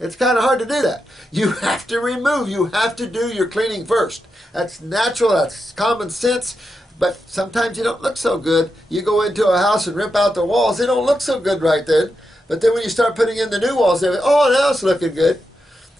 It's kind of hard to do that. You have to remove, you have to do your cleaning first. That's natural, that's common sense, but sometimes you don't look so good. You go into a house and rip out the walls, they don't look so good right then. But then when you start putting in the new walls, they oh, now it's looking good.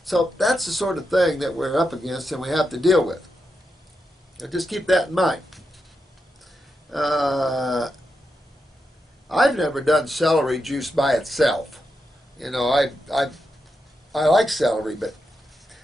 So that's the sort of thing that we're up against and we have to deal with. So just keep that in mind. Uh, I've never done celery juice by itself. You know, I, I, I like celery, but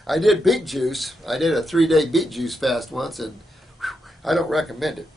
I did beet juice. I did a three-day beet juice fast once, and whew, I don't recommend it.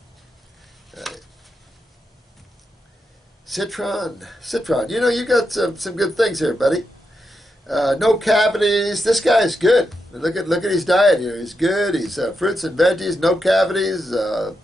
Citron, citron. You know, you got some, some good things here, buddy. Uh, no cavities. This guy's good. Look at look at his diet here. He's good. He's uh, fruits and veggies, no cavities. Uh,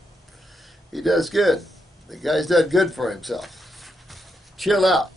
he does good. The guy's done good for himself. Chill out.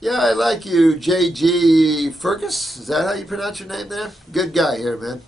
Yeah, I like you, J.G. Fergus. Is that how you pronounce your name there? Good guy here, man.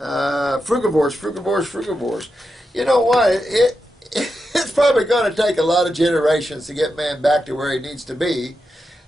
Uh, frugivores, frugivores, frugivores. You know what? It, it it's probably going to take a lot of generations to get man back to where he needs to be.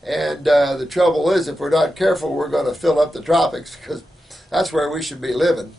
And uh, the trouble is, if we're not careful, we're going to fill up the tropics because that's where we should be living.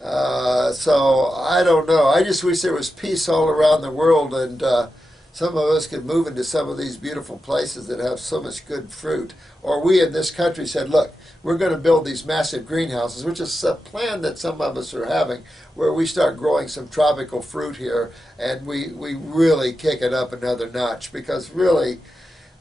Uh, so I don't know. I just wish there was peace all around the world and uh, some of us could move into some of these beautiful places that have so much good fruit. Or we in this country said, look, we're going to build these massive greenhouses, which is a plan that some of us are having, where we start growing some tropical fruit here and we, we really kick it up another notch because really,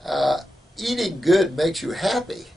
uh, eating good makes you happy.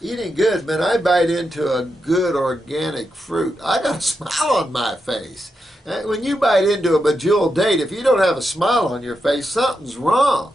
Eating good, man, I bite into a good organic fruit. I got a smile on my face. When you bite into a Medjool date, if you don't have a smile on your face, something's wrong.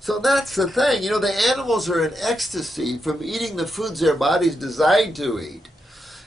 So that's the thing. You know, the animals are in ecstasy from eating the foods their body's designed to eat.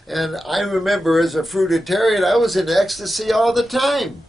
And I remember as a fruitarian, I was in ecstasy all the time.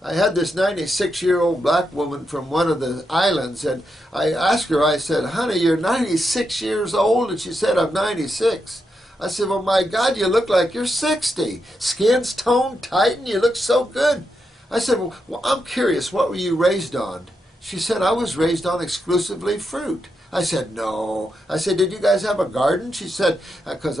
I had this 96 year old black woman from one of the islands, and I asked her, I said, Honey, you're 96 years old? And she said, I'm 96. I said, Well, my God, you look like you're 60. Skin's toned, tight, and you look so good. I said, well, well, I'm curious, what were you raised on? She said, I was raised on exclusively fruit. I said, no. I said, did you guys have a garden? She said, because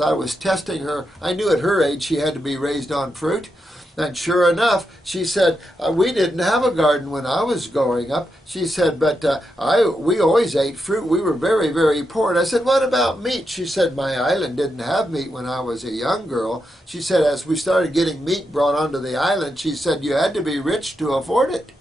uh, I was testing her. I knew at her age she had to be raised on fruit. And sure enough, she said, uh, we didn't have a garden when I was growing up. She said, but uh, I we always ate fruit. We were very, very poor. And I said, what about meat? She said, my island didn't have meat when I was a young girl. She said, as we started getting meat brought onto the island, she said, you had to be rich to afford it.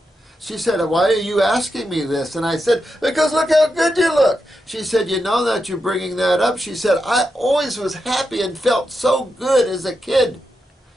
She said, Why are you asking me this? And I said, Because look how good you look. She said, You know that you're bringing that up? She said, I always was happy and felt so good as a kid.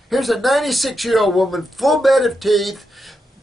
Here's a 96 year old woman, full bed of teeth,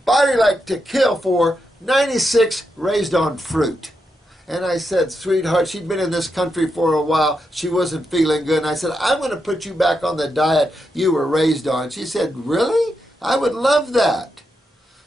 body like to kill for, 96, raised on fruit. And I said, sweetheart, she'd been in this country for a while. She wasn't feeling good. And I said, I'm going to put you back on the diet you were raised on. She said, Really? I would love that.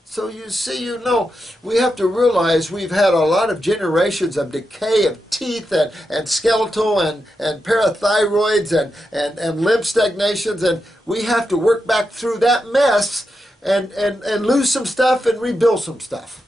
So you see, you know, we have to realize we've had a lot of generations of decay of teeth and, and skeletal and, and parathyroids and, and, and lymph stagnations, and we have to work back through that mess and, and, and lose some stuff and rebuild some stuff.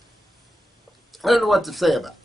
I don't know what to say about it.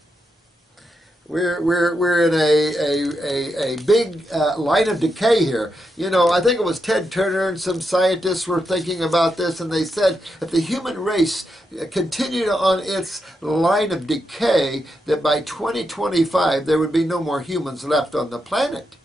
We're, we're, we're in a, a, a, a big uh, line of decay here. You know, I think it was Ted Turner and some scientists were thinking about this, and they said if the human race continued on its line of decay, that by 2025 there would be no more humans left on the planet.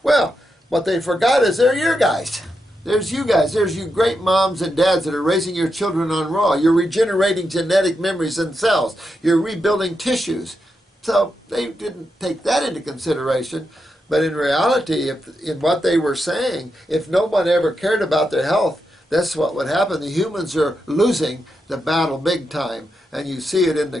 Well, what they forgot is they're your guys. There's you guys. There's you great moms and dads that are raising your children on raw. You're regenerating genetic memories and cells. You're rebuilding tissues. So they didn't take that into consideration. But in reality, if in what they were saying, if no one ever cared about their health, that's what would happen. The humans are losing the battle big time, and you see it in the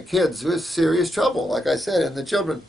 kids with serious trouble, like I said, in the children.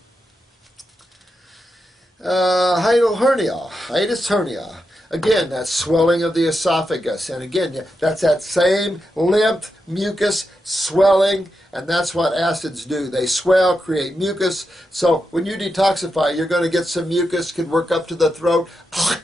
Uh, hiatal hernia, hiatus hernia. Again, that swelling of the esophagus. And again, that's that same lymph, mucus, swelling, and that's what acids do. They swell, create mucus. So when you detoxify, you're going to get some mucus, can work up to the throat.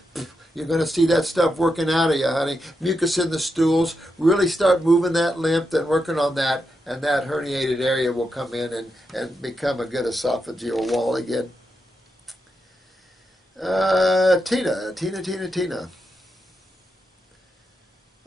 You're going to see that stuff working out of you, honey. Mucus in the stools. Really start moving that lymph and working on that, and that herniated area will come in and, and become a good esophageal wall again. Uh, Tina, Tina, Tina, Tina.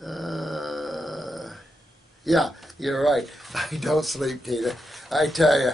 Uh, yeah, you're right. I don't sleep, Tina. I tell you,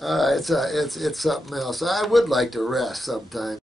uh, it's a, it's it's something else. I would like to rest sometime,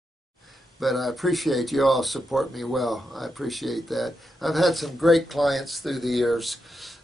but I appreciate you all support me well. I appreciate that. I've had some great clients through the years.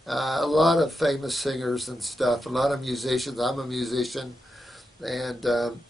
Uh, a lot of famous singers and stuff. A lot of musicians. I'm a musician, and um,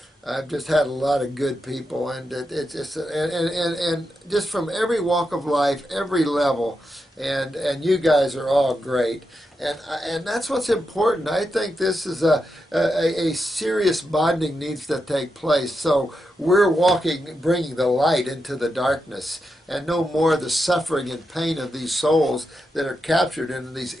I've just had a lot of good people, and it, it's just and, and, and, and just from every walk of life, every level, and and you guys are all great, and and that's what's important. I think this is a a, a serious bonding needs to take place. So we're walking, bringing the light into the darkness, and no more the suffering and pain of these souls that are captured in these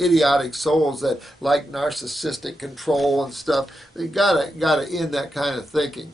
idiotic souls that like narcissistic control and stuff. They gotta gotta end that kind of thinking.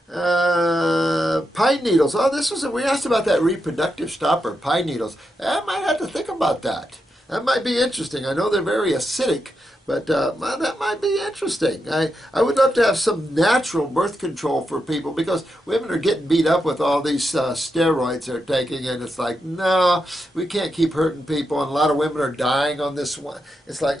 Uh, pine needles. Oh, this was a, we asked about that reproductive stopper, pine needles. I might have to think about that. That might be interesting. I know they're very acidic, but uh, well, that might be interesting. I, I would love to have some natural birth control for people because women are getting beat up with all these uh, steroids they're taking, and it's like, no, we can't keep hurting people. And a lot of women are dying on this one. It's like,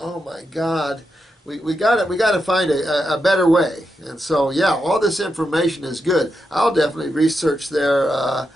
oh my God we, we got to we got to find a, a, better way. And so, yeah, all this information is good. I'll definitely research their uh,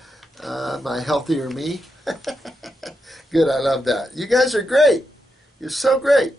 uh, my healthier me. good, I love that. You guys are great. You're so great.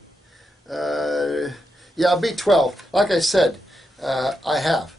Uh, yeah, B12. Like I said, uh, I have,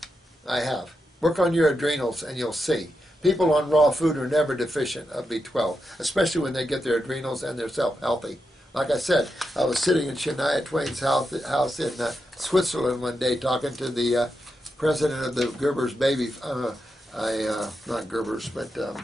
I have. Work on your adrenals, and you'll see. People on raw food are never deficient of B12, especially when they get their adrenals and their self healthy. Like I said, I was sitting in Shania Twain's house, house in uh, Switzerland one day talking to the uh, president of the Gerber's Baby, uh, I, uh, not Gerber's, but, um,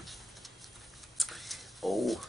oh,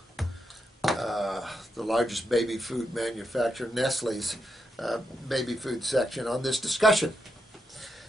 uh, the largest baby food manufacturer, Nestle's uh, baby food section, on this discussion.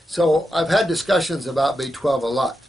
So I've had discussions about B12 a lot.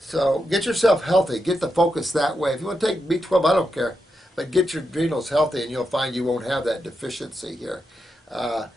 So get yourself healthy. Get the focus that way. If you want to take B12, I don't care. But get your adrenals healthy, and you'll find you won't have that deficiency here. Uh,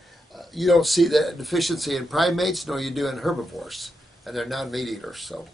you don't see that deficiency in primates, nor you do in herbivores, and they're non-meat eaters. So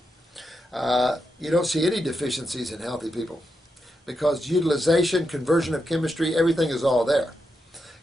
uh, you don't see any deficiencies in healthy people because utilization, conversion of chemistry, everything is all there.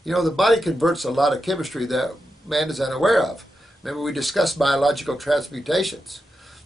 You know, the body converts a lot of chemistry that man is unaware of. Remember, we discussed biological transmutations.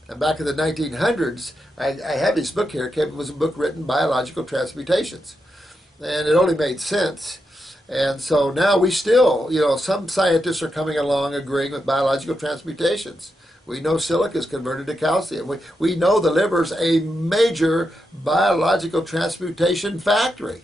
And back in the 1900s, I, I have this book here. It was a book written, Biological Transmutations. And it only made sense. And so now we still, you know, some scientists are coming along agreeing with biological transmutations. We know silica is converted to calcium. We, we know the liver is a major biological transmutation factory.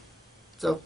So,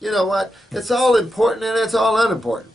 you know what? It's all important and it's all unimportant.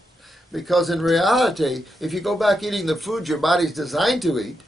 Because in reality, if you go back eating the food your body's designed to eat,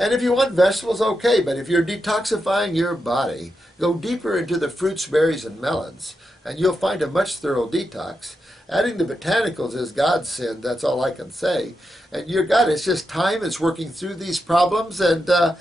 and if you want vegetables, okay, but if you're detoxifying your body, go deeper into the fruits, berries, and melons, and you'll find a much thorough detox. Adding the botanicals is God's sin, that's all I can say. And your God, it's just time, it's working through these problems, and, uh,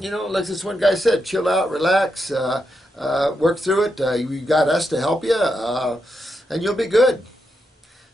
you know, like this one guy said, chill out, relax, uh, uh, work through it. Uh, you got us to help you, uh, and you'll be good.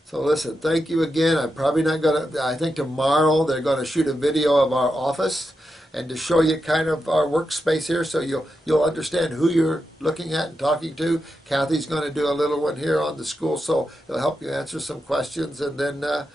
So listen, thank you again. I'm probably not going to, I think tomorrow they're going to shoot a video of our office and to show you kind of our workspace here so you'll you'll understand who you're looking at and talking to. Kathy's going to do a little one here on the school so it'll help you answer some questions and then uh,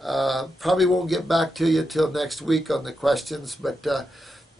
uh, probably won't get back to you till next week on the questions but uh,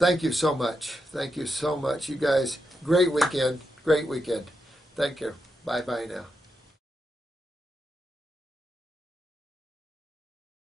thank you so much. Thank you so much. You guys, great weekend. Great weekend. Thank you. Bye-bye now.